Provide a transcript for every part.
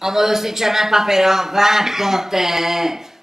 A moju si černé papírové boty.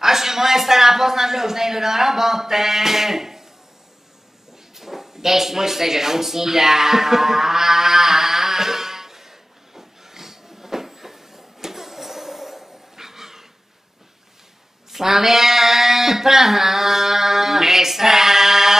Až je moje stará pozná, že už nejdu do roboty. Když muž se ženou snídá. Slavě Praha. Mistra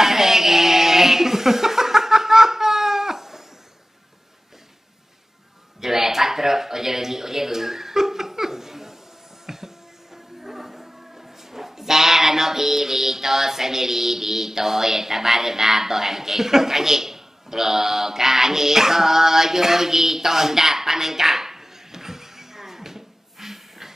Hege. Druhé patro oddělení oděvů. Zeleno-bílý, to se mi líbí, to je ta barva bohemky. Klukani, klukani, hojují, tonda, panenka.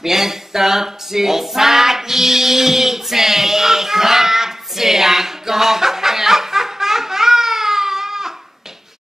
Pětotřicátníci, chlapci jako